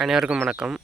அனைவருக்கும் வணக்கம்.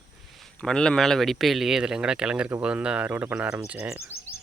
மண்ணில் மேலே வெடிப்பே இல்லையே இதில் எங்கடா கிளங்கிருக்க போதுன்னு தான் அறுவடை பண்ண ஆரம்பித்தேன்.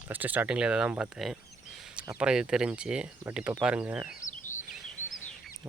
ஃபஸ்ட்டு ஸ்டார்டிங்கில் இதை தான் பார்த்தேன். அப்புறம் இது தெரிஞ்சுச்சு பட் இப்போ பாருங்கள்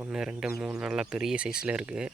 ஒன்று ரெண்டு மூணு நல்லா பெரிய சைஸில் இருக்குது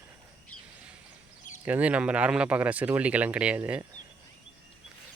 இது வந்து நம்ம நார்மலாக பார்க்குற சிறுவள்ளி கிழங்கு கிடையாது.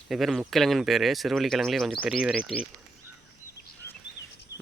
இது பேர் முக்கிழங்குன்னு பேர். சிறுவள்ளி கிழங்குலேயே கொஞ்சம் பெரிய வெரைட்டி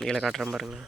இதில் காட்டுறேன் பாருங்கள்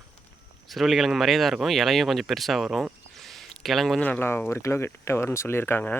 சிறுவள்ளி கிழங்கு மாதிரியே தான் இருக்கும். இலையும் கொஞ்சம் பெருசாக வரும். கிழங்கு வந்து நல்லா ஒரு கிலோ கிட்ட வரும்னு சொல்லியிருக்காங்க.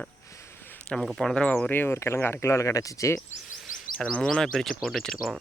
நமக்கு போன தடவை ஒரே ஒரு கிழங்கு அரை கிலோவில் கிடச்சிச்சு. அதை மூணாக பிரித்து போட்டு வச்சுருக்கோம்.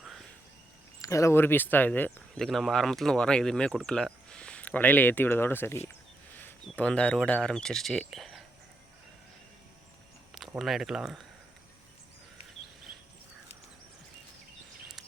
அதில் ஒரு பீஸ் தான் இது. இதுக்கு நம்ம ஆரம்பத்தில் உரம் எதுவுமே கொடுக்கல. வலையில் ஏற்றி விடுறதோட சரி. இப்போ வந்து அறுவடை ஆரம்பிச்சிருச்சு. ஒன்றா எடுக்கலாம்.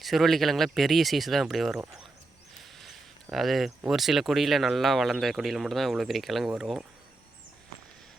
சிறுவள்ளி கிழங்குல பெரிய சைஸ் தான் இப்படி வரும். அது ஒரு சில கொடியில் நல்லா வளர்ந்த கொடியில் மட்டும்தான் இவ்வளோ பெரிய கிழங்கு வரும்.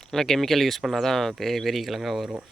நல்லா கெமிக்கல் யூஸ் பண்ணால் தான் பெ பெரிய கிழங்கா வரும்.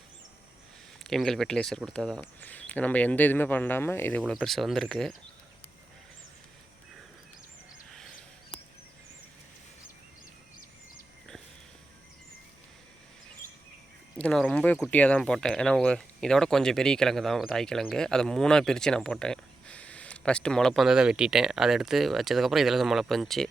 கெமிக்கல் ஃபெர்டிலைசர் கொடுத்தா தான். இது நம்ம எந்த இதுவுமே பண்ணாமல் இது இவ்வளோ பெருசாக வந்திருக்கு. இது நான் ரொம்பவே குட்டியாக தான் போட்டேன். ஏன்னா இதோட கொஞ்சம் பெரிய கிழங்கு தான் தாய் கிழங்கு. அதை மூணாக பிரித்து நான் போட்டேன். ஃபஸ்ட்டு முளைப்பு வந்ததை வெட்டிட்டேன். அதை எடுத்து வச்சதுக்கப்புறம் இதுலேருந்து முளைப்பு வந்துச்சு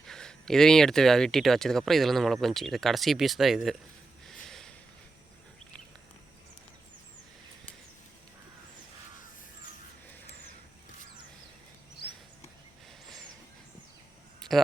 இதையும் எடுத்து வெட்டிட்டு வச்சதுக்கப்புறம் இதுலேருந்து முளைப்பு வந்துச்சு இது கடைசி பீஸ் தான் இது.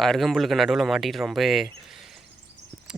அருகம்புல்லுக்கு நடுவில் மாட்டிட்டு ரொம்ப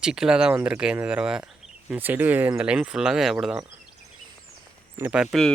சிக்கலாக தான் வந்திருக்கு இந்த தடவை. இந்த சைடு இந்த லைன் ஃபுல்லாகவே அப்படி தான் இந்த பர்பிள்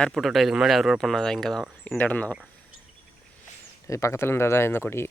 ஏர்போர்ட்டோட இதுக்கு முன்னாடி அறுவடை பண்ணாதா இங்கே தான் இந்த இடம் தான் இது பக்கத்தில் இருந்தால் தான் இந்த கொடி.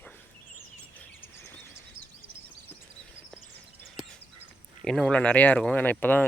இன்னும் உள்ள நிறையா இருக்கும். ஏன்னா இப்போ தான்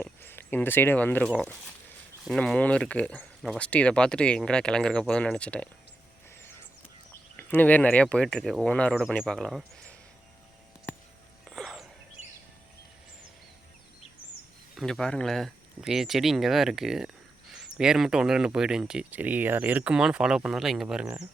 இந்த சைடே வந்திருக்கோம். இன்னும் மூணு இருக்குது நான் ஃபஸ்ட்டு இதை பார்த்துட்டு எங்கடா கிழங்கு இருக்க போதுன்னு நினச்சிட்டேன். இன்னும் வேறு நிறையா போயிட்டுருக்கு. ஒவ்வொன்றா அறுவடை பண்ணி பார்க்கலாம். இங்கே பாருங்களேன். செடி இங்கே தான் இருக்குது வேர் மட்டும் ஒன்று ரெண்டு போயிட்டு இருந்துச்சு. சரி அதில் இருக்குமான்னு ஃபாலோ பண்ணதில் இங்கே பாருங்கள்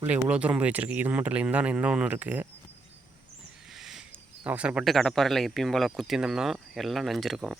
உள்ளே இவ்வளோ தூரம் போய் வச்சிருக்கு. இது மட்டும் இல்லை இந்தான என்ன ஒன்று இருக்குது அவசரப்பட்டு கடப்பாறையில் எப்பயும் போல் குத்திருந்தோம்னா எல்லாம் நஞ்சிருக்கும்.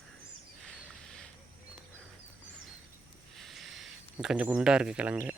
கொஞ்சம் குண்டாக இருக்குது கிழங்கு.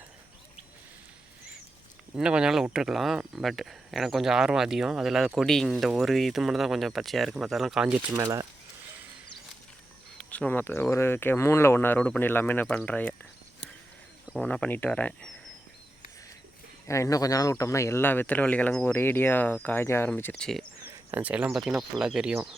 இன்னும் கொஞ்ச நாள் விட்ருக்கலாம் பட் எனக்கு கொஞ்சம் ஆர்வம் அதிகம். அது இல்லாத கொடி இந்த ஒரு இது மட்டும் தான் கொஞ்சம் பச்சையாக இருக்குது மற்றலாம் காஞ்சிருச்சு மேலே. ஸோ மற்ற ஒரு கே மூணில் ஒன்றா ரோடு பண்ணிடலாமே நான் பண்ணுறேன் ஒன்றா பண்ணிட்டு வரேன். ஏன்னா இன்னும் கொஞ்ச நாள் விட்டோம்னா எல்லா வெத்தலை வள்ளி ஒரேடியாக காய்ஞ்ச ஆரம்பிச்சிருச்சு. அந்த சைடெலாம் பார்த்திங்கன்னா ஃபுல்லாக தெரியும்.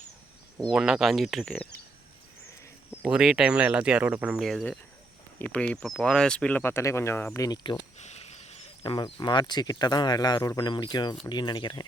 ஒவ்வொன்றா காஞ்சிட்ருக்கு. ஒரே டைமில் எல்லாத்தையும் அறுவடை பண்ண முடியாது. இப்படி இப்போ போகிற ஸ்பீடில் பார்த்தாலே கொஞ்சம் அப்படியே நிற்கும் நம்ம மார்ச் கிட்ட தான் எல்லாம் அறுவடை பண்ணி முடிக்க முடியும்னு நினைக்கிறேன்.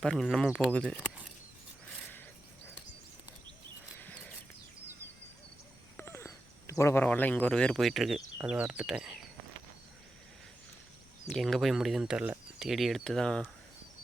பாருங்க இன்னமும் போகுது. இது கூட பரவாயில்ல இங்கே ஒரு வேர் போயிட்டுருக்கு. அதை அறுத்துட்டேன். எங்கே போய் முடியுதுன்னு தெரில தேடி எடுத்து தான்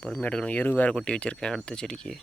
பொறுமையாக எடுக்கணும். எரு வேறு கொட்டி வச்சுருக்கேன் அடுத்த செடிக்கு.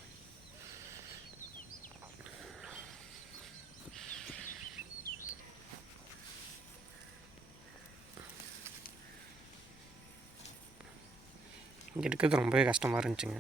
இங்கே இருக்கிறது ரொம்பவே கஷ்டமாக இருந்துச்சுங்க.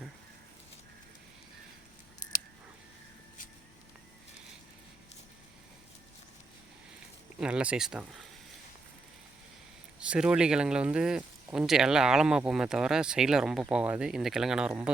நல்ல சைஸ் தான். சிறுவலி கிழங்குல வந்து கொஞ்சம் எல்லாம் ஆழமாக போகுமே தவிர சைடில் ரொம்ப போகாது. இந்த கிழங்கு ஆனால் ரொம்ப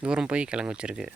தூரம் போய் கிழங்கு வச்சுருக்கு.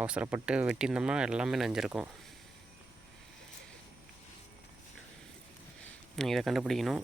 அவசரப்பட்டு வெட்டியிருந்தோம்னா எல்லாமே நஞ்சிருக்கும். இதை கண்டுபிடிக்கணும்.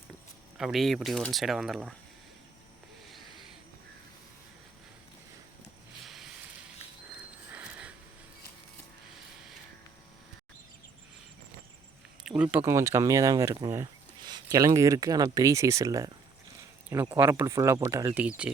அப்படியே இப்படி ஒரு சைடாக வந்துடலாம். உள்பக்கம் கொஞ்சம் கம்மியாக தாங்க இருக்குங்க. கிழங்கு இருக்குது ஆனால் பெரிய சைஸ் இல்லை. ஏன்னா கோரப்புல் ஃபுல்லாக போட்டு அழுத்திக்கிச்சு.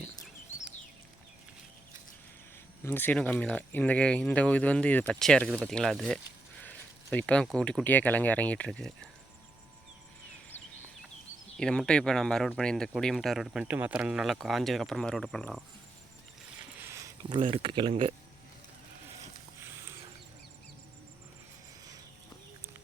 இந்த சைடும் கம்மி தான் இந்த இந்த இது வந்து இது பச்சையாக இருக்குது பார்த்திங்களா அது? அது இப்போ தான் குட்டி குட்டியாக கிழங்கு இறங்கிட்டுருக்கு. இதை மட்டும் இப்போ நம்ம அறுவடை பண்ணி இந்த கொடியை மட்டும் அறுவடை பண்ணிட்டு மற்ற ரெண்டு நல்லா காஞ்சதுக்கப்புறமா அறுவடை பண்ணலாம். உள்ளே இருக்குது கிழங்கு.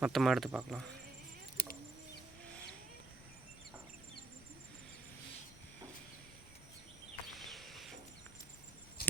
மொத்தமாக எடுத்து பார்க்கலாம்.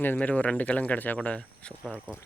இதுமாரி ஒரு ரெண்டு கிழங்கு கிடச்சா கூட சூப்பராக இருக்கும்.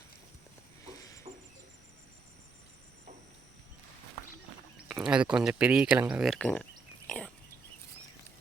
அது கொஞ்சம் பெரிய கிழங்காவே இருக்குங்க.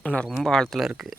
ஆனால் ரொம்ப ஆழத்தில் இருக்குது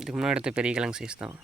இதுக்கு முன்னாடி எடுத்த பெரிய கிழங்கு சைஸ் தான்.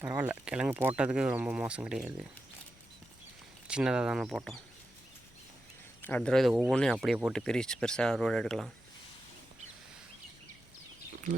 பரவாயில்ல கிழங்கு போட்டதுக்கு ரொம்ப மோசம் கிடையாது. சின்னதாக தானே போட்டோம். அடுத்த தடவை இதை ஒவ்வொன்றையும் அப்படியே போட்டு பெருசு பெருசாக அறுவடை எடுக்கலாம்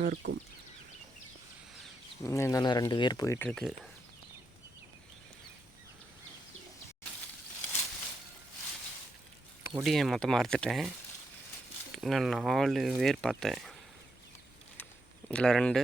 இருக்கும். இன்னும் தானே ரெண்டு பேர் போயிட்டுருக்கு. கொடியை மொத்தமாக அறுத்துட்டேன். இன்னும் நாலு பேர் பார்த்தேன். இதில் ரெண்டு.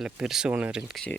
அதில் பெருசு ஒன்று இருந்துச்சு.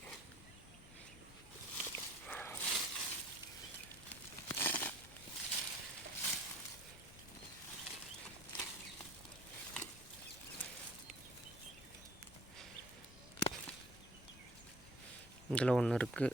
இதில் ஒன்று இருக்குது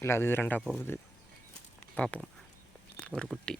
இல்லை அது ரெண்டாக போகுது. பார்ப்போம் ஒரு குட்டி.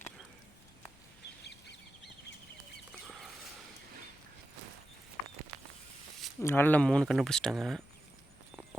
நாளில் மூணு கண்டுபிடிச்சிட்டாங்க.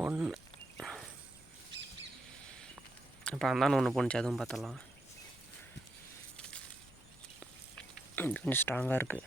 ஒன்று. அப்போ அந்தான ஒன்று போணுச்சு அதுவும் பார்த்தலாம் கொஞ்சம் ஸ்ட்ராங்காக இருக்குது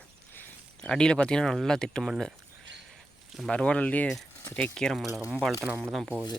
அடியில் பார்த்தீங்கன்னா நல்லா திட்டு மண் நம்ம அறுவாடல்லையே சரியாக கீரை முடியல. ரொம்ப அழுத்தினா மட்டும் தான் போகுது.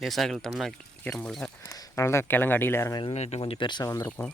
லேசாக இழுத்தோம்னா கீரை முடியல. அதனால தான் கிழங்கு அடியில் இறங்க இல்லைன்னா இன்னும் கொஞ்சம் பெருசாக வந்திருக்கும்.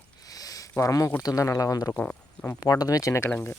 உரமும் கொடுத்துருந்தா நல்லா வந்திருக்கும். நம்ம போட்டதுமே சின்ன கிழங்கு.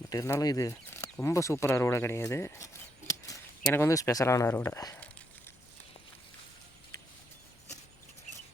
பட் இருந்தாலும் இது ரொம்ப சூப்பர் அறுவடை கிடையாது. எனக்கு வந்து ஸ்பெஷலான அறுவடை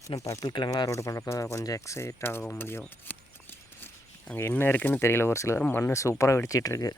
இன்னும் பர்பிள் கிழங்குலாம் அறுவடை பண்ணுறப்ப கொஞ்சம் எக்ஸைட் ஆக முடியும். அங்கே என்ன இருக்குதுன்னு தெரியல. ஒரு சில மண் சூப்பராக வெடிச்சிட்ருக்கு.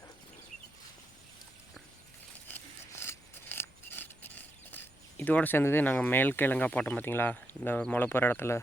இதோடு சேர்ந்தது நாங்கள் மேல் கிழங்கா போட்டோம் பார்த்தீங்களா இந்த முளை போகிற இடத்துல.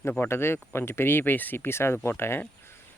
இந்த போட்டது கொஞ்சம் பெரிய பீஸ் பீஸாக அது போட்டேன்.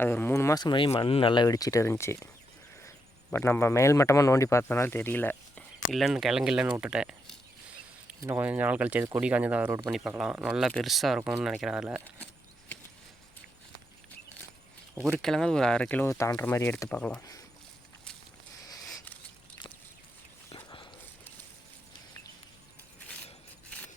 அது ஒரு மூணு மாதம் முன்னாடி மண் நல்லா வெடிச்சிட்டு இருந்துச்சு. பட் நம்ம மேல் மட்டமாக நோண்டி பார்த்தனால தெரியல. இல்லைன்னு கிழங்கு இல்லைன்னு விட்டுட்டேன். இன்னும் கொஞ்சம் நாள் கழிச்சு அது கொடி காஞ்சதாக ரோட் பண்ணி பார்க்கலாம். நல்லா பெருசாக இருக்கும்னு நினைக்கிறேன் அதில். ஒரு கிழங்காவது ஒரு அரை கிலோ தாண்டுற மாதிரி எடுத்து பார்க்கலாம்.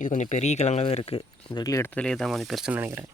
இது கொஞ்சம் பெரிய கிழங்காகவே இருக்குது இந்த வரைக்கும் எடுத்ததுலேயே தான் கொஞ்சம் பெருசுன்னு நினைக்கிறேன்.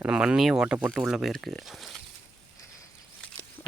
அந்த மண்ணையே ஓட்டை போட்டு உள்ளே போயிருக்கு.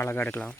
அழகாக எடுக்கலாம்.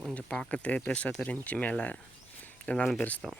கொஞ்சம் பார்க்க பெருசாக தெரிஞ்சு மேலே. இருந்தாலும் பெருசு தான்.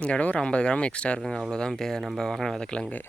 இந்த இடம் ஒரு ஐம்பது கிராம் எக்ஸ்ட்ரா இருக்குங்க. அவ்வளோதான் பே நம்ம வாங்கின விதக்கிழங்கு.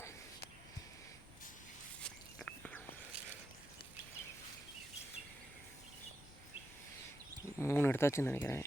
மூணு எடுத்தாச்சுன்னு நினைக்கிறேன்.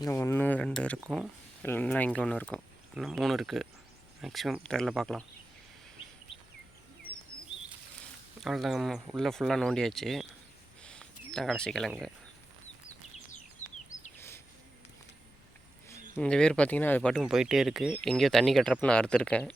இன்னும் ஒன்று ரெண்டு இருக்கும். இல்லைன்னா இங்கே ஒன்று இருக்கும். இன்னும் மூணு இருக்குது மேக்ஸிமம் தெரில பார்க்கலாம். அவ்வளோதாங்க உள்ளே ஃபுல்லாக நோண்டியாச்சு. தான் கடைசி கிழங்கு. இந்த வேர் பார்த்திங்கன்னா அது பாட்டுக்கும் போயிட்டே இருக்குது எங்கேயோ தண்ணி கட்டுறப்ப நான் அறுத்துருக்கேன்.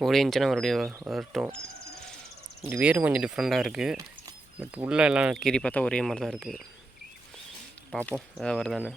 கூட இருந்துச்சுன்னா மறுபடியும் வரட்டும். இது வேரும் கொஞ்சம் டிஃப்ரெண்ட்டாக இருக்குது பட் உள்ளே எல்லாம் கீறி பார்த்தா ஒரே மாதிரி தான் இருக்குது பார்ப்போம் எதாவது வருதானே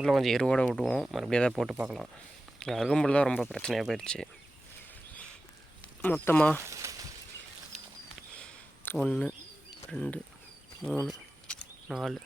உள்ளே கொஞ்சம் எருவோடு விடுவோம். மறுபடியும் எதாவது போட்டு பார்க்கலாம். அருகம்புல் தான் ரொம்ப பிரச்சனையாக போயிடுச்சு. மொத்தமாக ஒன்று ரெண்டு மூணு நாலு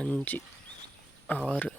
அஞ்சு ஆறு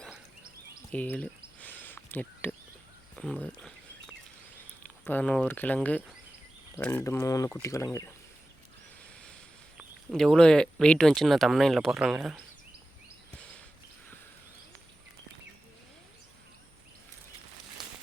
ஏழு எட்டு ஒம்பது பதினோரு கிழங்கு ரெண்டு மூணு குட்டி கிழங்கு. இது எவ்வளோ வெயிட் வந்துச்சுன்னு நான் தமிழ்நாட்டில் போடுறேங்க.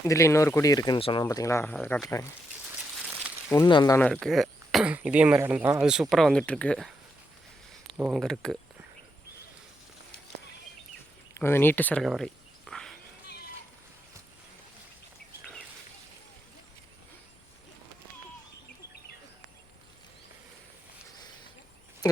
இதில் இன்னொரு கொடி இருக்குதுன்னு சொன்னோம் பார்த்தீங்களா? அதை காட்டுறேன். ஒன்று அந்தானே இருக்குது இதே மாதிரி இடம் தான். அது சூப்பராக வந்துட்டுருக்கு. அங்கே இருக்குது அந்த நீட்டு சரக வரை.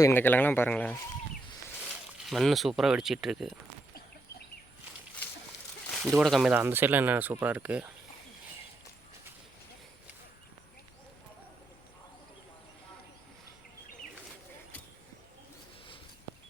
இந்த கிழங்கெல்லாம் பாருங்களேன். மண் சூப்பராக வெடிச்சிட்ருக்கு இது கூட கம்மி தான் அந்த சைடில் என்ன சூப்பராக இருக்குது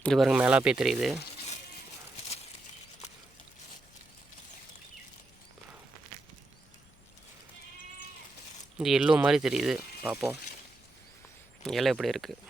இது பாருங்க மேலாப்பே தெரியுது. இது எல்லோ மாதிரி தெரியுது. பார்ப்போம் இலை எப்படி இருக்குது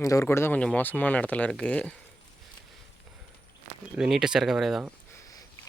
இந்த ஒரு கூட தான் கொஞ்சம் மோசமான இடத்துல இருக்குது இது நீட்டஸ்ட் இருக்க வரை தான்.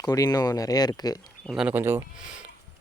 கொடி இன்னும் நிறையா இருக்குது அதனால கொஞ்சம்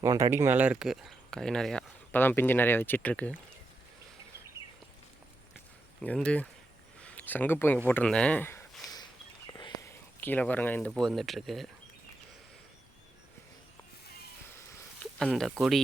ஒன்றரை அடிக்கு மேலே இருக்குது காய் நிறையா. இப்போ தான் பிஞ்சு நிறையா வச்சிட்ருக்கு இது வந்து சங்குப்பூ இங்கே போட்டிருந்தேன். கீழே பாருங்கள் இந்த பூ வந்துட்டுருக்கு அந்த கொடி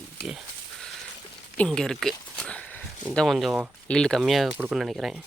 இங்கே இங்கே இருக்குது இதுதான் கொஞ்சம் ஈல்டு கம்மியாக கொடுக்குன்னு நினைக்கிறேன்.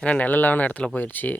ஏன்னா நிழலான இடத்துல போயிடுச்சு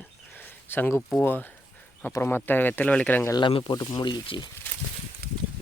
சங்குப்பூ அப்புறம் மற்ற வெத்தலை வலிக்கிறவங்க எல்லாமே போட்டு மூடிடுச்சு.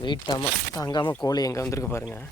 வெயிட் தாமா தாங்காமல் கோழி எங்கே வந்திருக்கு பாருங்கள்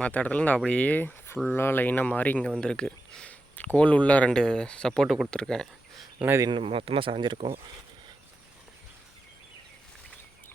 மற்ற இடத்துல நான் அப்படியே ஃபுல்லாக லைனாக மாறி இங்கே வந்திருக்கு. கோல் உள்ள ரெண்டு சப்போர்ட்டு கொடுத்துருக்கேன். இல்லைனா இது இன்னும் மொத்தமாக சாஞ்சிருக்கும்.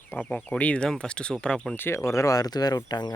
பார்ப்போம். கொடி இதுதான் ஃபஸ்ட்டு சூப்பராக போணுச்சு. ஒரு தடவை அறுத்து வேறு விட்டாங்க.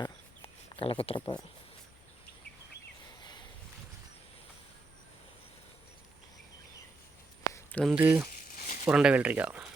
களை குத்துறப்ப. இது வந்து உருண்டை வெள்ளரிக்காய்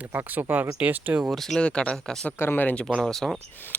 இது பார்க்க சூப்பராக இருக்கும் டேஸ்ட்டு ஒரு சிலது கடை கசக்கிற மாதிரி இருந்துச்சு போன வருஷம்.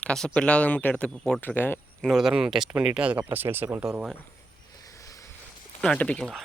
கசப்பு இல்லாத மட்டும் எடுத்து போட்டிருக்கேன். இன்னொரு தடவை நான் டெஸ்ட் பண்ணிவிட்டு அதுக்கப்புறம் சேல்ஸை கொண்டு வருவேன். நாட்டு பிக்குங்க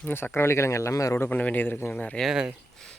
இன்னும் சக்கரவள்ளி கிழங்கு எல்லாமே அறுவடை பண்ண வேண்டியது இருக்குங்க. நிறைய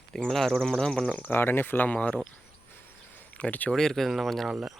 இதுக்கு மேலே அறுவடை மட்டும் தான் பண்ணும். கார்டனே ஃபுல்லாக மாறும். வெடிச்சோடி இருக்குது இன்னும் கொஞ்ச நாளில்.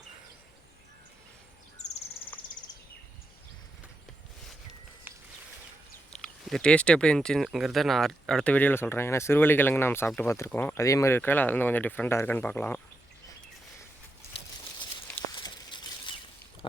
இது டேஸ்ட் எப்படி இருந்துச்சுங்கிறத நான் அடுத்த வீடியோவில் சொல்கிறேன் ஏன்னா சிறுவள்ளி கிழங்கு நம்ம சாப்பிட்டு பார்த்துருக்கோம். அதே மாதிரி இருக்கால அது வந்து கொஞ்சம் டிஃப்ரெண்ட்டாக இருக்குன்னு பார்க்கலாம்.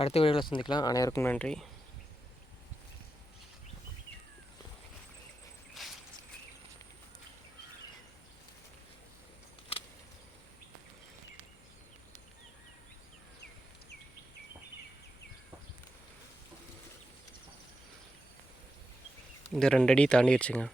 அடுத்த வீடியோவில் சந்திக்கலாம். அனைவருக்கும் நன்றி. இது ரெண்டடி தாண்டிடுச்சுங்க.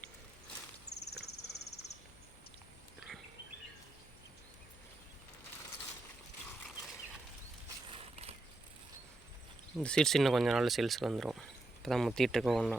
இந்த சீட்ஸ் இன்னும் கொஞ்சம் நாள் சேல்ஸுக்கு வந்துடும் இப்போ தான் முத்திட்டுருக்கோம் ஒன்றா